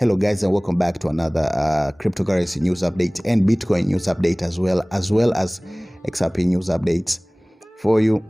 Hello, guys, and welcome back to another uh, cryptocurrency news update and Bitcoin news update as well, as well as XRP news updates for you.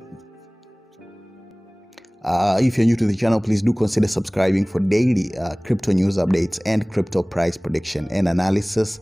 Uh, if you're new to the channel, please do consider subscribing for daily uh, crypto news updates and crypto price prediction and analysis.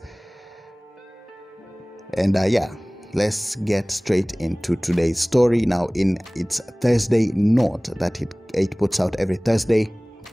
And uh, yeah, let's get straight into today's story. Now, in its Thursday note that it, it puts out every Thursday,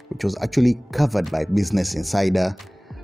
which was actually covered by Business Insider,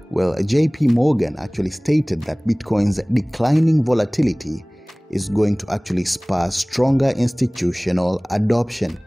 well, JP Morgan actually stated that Bitcoin's declining volatility is going to actually spur stronger institutional adoption.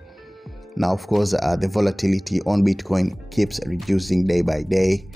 Now, of course, uh, the volatility on Bitcoin keeps reducing day by day,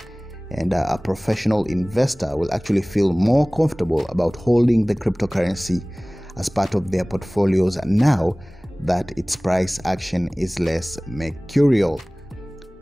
and uh, a professional investor will actually feel more comfortable about holding the cryptocurrency as part of their portfolios now that its price action is less mercurial.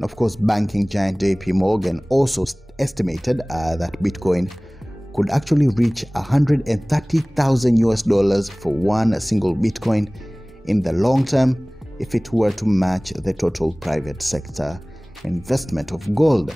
Of course, banking giant JP Morgan also estimated uh, that Bitcoin could actually reach 130,000 US dollars for one single Bitcoin in the long term if it were to match the total private sector investment of gold.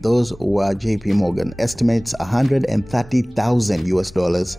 Those were JP Morgan estimates 130,000 US dollars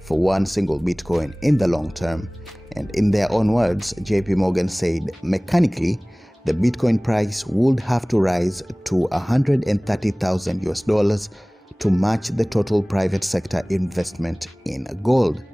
for one single Bitcoin in the long term. And in their own words, JP Morgan said mechanically, the Bitcoin price would have to rise to 130,000 US dollars to match the total private sector investment in gold.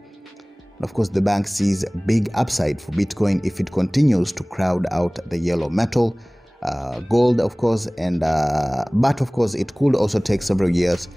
Of course, the bank sees big upside for Bitcoin if it continues to crowd out the yellow metal, uh, gold, of course, and uh, but of course, it could also take several years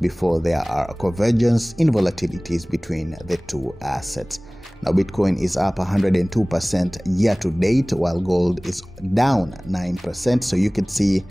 before there are a convergence in volatilities between the two assets. Now, Bitcoin is up 102% year to date, while gold is down 9%. So you can see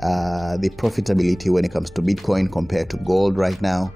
uh, the profitability when it comes to Bitcoin compared to gold right now.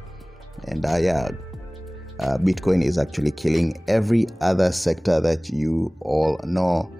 And uh, yeah, uh, Bitcoin is actually killing every other sector that you all know.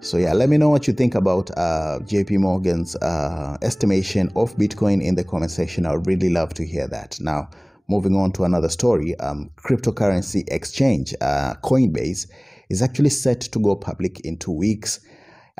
So yeah, let me know what you think about uh, JP Morgan's uh, estimation of Bitcoin in the comment section. I would really love to hear that. Now, moving on to another story, um, cryptocurrency exchange uh, Coinbase is actually set to go public in two weeks,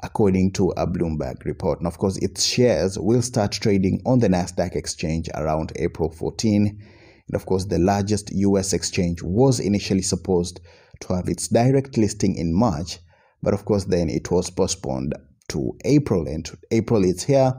according to a Bloomberg report. And of course, its shares will start trading on the Nasdaq exchange around April 14. And of course, the largest US exchange was initially supposed to have its direct listing in March, but of course, then it was postponed to April. And April is here,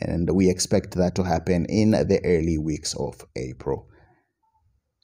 and we expect that to happen in the early weeks of April.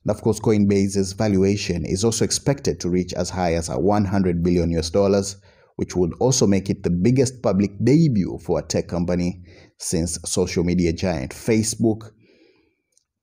And of course, Coinbase's valuation is also expected to reach as high as 100 billion US dollars, which would also make it the biggest public debut for a tech company since social media giant Facebook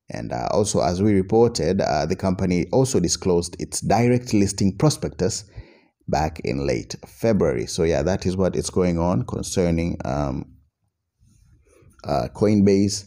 and uh, also, as we reported, uh, the company also disclosed its direct listing prospectus back in late February. So, yeah, that is what is going on concerning um, uh, Coinbase.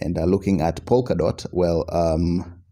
And uh, looking at Polkadot, well, um,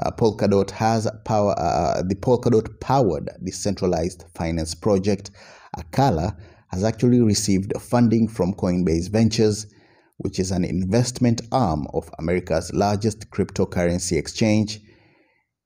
uh, Polkadot has power, uh, the Polkadot powered decentralized finance project, Acala, has actually received funding from Coinbase Ventures which is an investment arm of America's largest cryptocurrency exchange.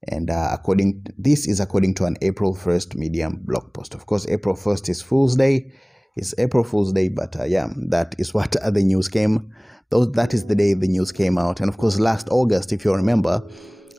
And uh, according this is according to an April 1st Medium blog post. Of course, April 1st is Fool's Day. It's April Fool's Day, but uh, yeah, that is what the news came. Those, that is the day the news came out. And of course, last August, if you remember,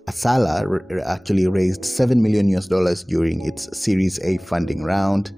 Acala actually raised 7 million US dollars during its Series A funding round.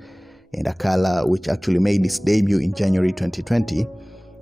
And Acala, which actually made its debut in January 2020,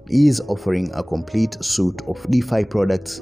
is offering a complete suite of DeFi products,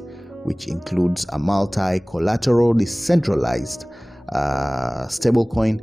which includes a multi collateral decentralized uh, stablecoin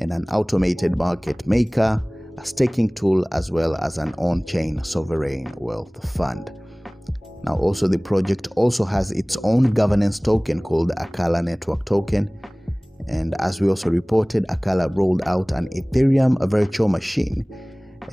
and an automated market maker, a staking tool, as well as an on chain sovereign wealth fund. Now, also, the project also has its own governance token called Acala Network Token. And as we also reported, Acala rolled out an Ethereum virtual machine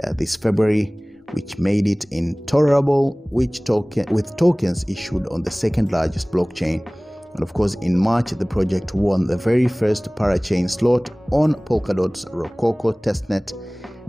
uh, this February which made it intolerable which token, with tokens issued on the second largest blockchain. And of course, in March, the project won the very first parachain slot on Polkadot's Rococo testnet.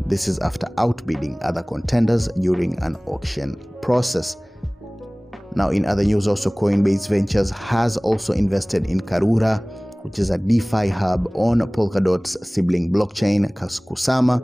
This is after outbidding other contenders during an auction process. Now, in other news, also Coinbase Ventures has also invested in Karura, which is a DeFi hub on Polkadot's sibling blockchain, Kusama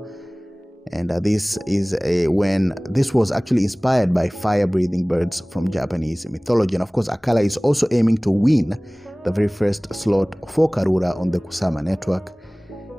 and uh, this is a when this was actually inspired by fire-breathing birds from Japanese mythology. And of course, Acala is also aiming to win the very first slot for Karura on the Kusama network.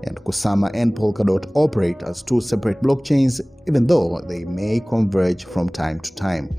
And Kusama and Polkadot operate as two separate blockchains, even though they may converge from time to time.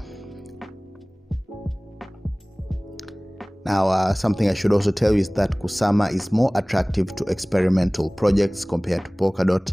Now, uh, something I should also tell you is that Kusama is more attractive to experimental projects compared to Polkadot.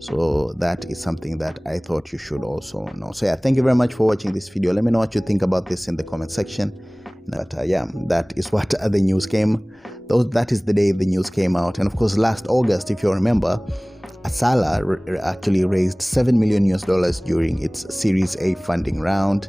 So that is something that I thought you should also know. So yeah, thank you very much for watching this video. Let me know what you think about this in the comment section. But uh, yeah, that is what the news came. Those, that is the day the news came out. And of course, last August, if you remember, Acala actually raised 7 million US dollars during its Series A funding round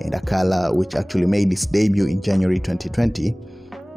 and Acala, which actually made its debut in January 2020,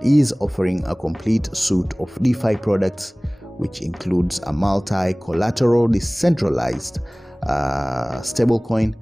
is offering a complete suite of DeFi products, which includes a multi-collateral decentralized uh, stablecoin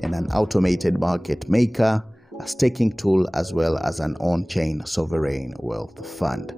and an automated market maker, a staking tool, as well as an on-chain sovereign wealth fund.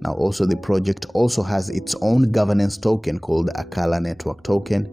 Now, also the project also has its own governance token called Acala Network Token,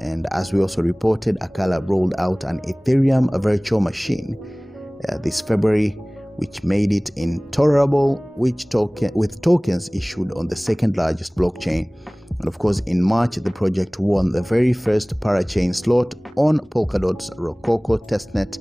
and as we also reported, Acala rolled out an Ethereum virtual machine uh, this February, which made it intolerable which token, with tokens issued on the second largest blockchain. And of course, in March, the project won the very first parachain slot on Polkadot's Rococo testnet.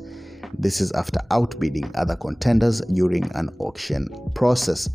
This is after outbidding other contenders during an auction process.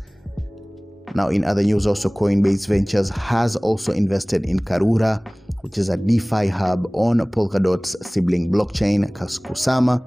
Now, in other news, also Coinbase Ventures has also invested in Karura, which is a DeFi hub on Polkadot's sibling blockchain, Kusama.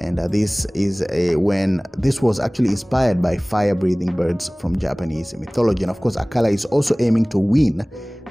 And uh, this is a when this was actually inspired by fire-breathing birds from Japanese mythology. And of course, Acala is also aiming to win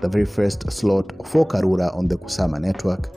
the very first slot for Karura on the Kusama network.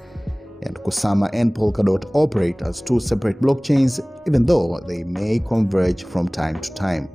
And Kusama and Polkadot operate as two separate blockchains, even though they may converge from time to time.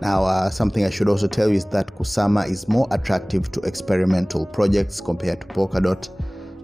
Now, uh, something I should also tell you is that Kusama is more attractive to experimental projects compared to Polkadot.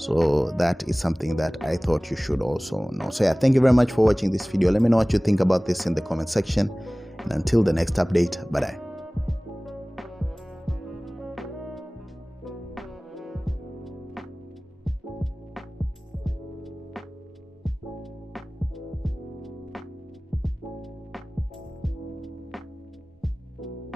So that is something that I thought you should also know. So yeah, thank you very much for watching this video. Let me know what you think about this in the comment section. And until the next update, bye bye.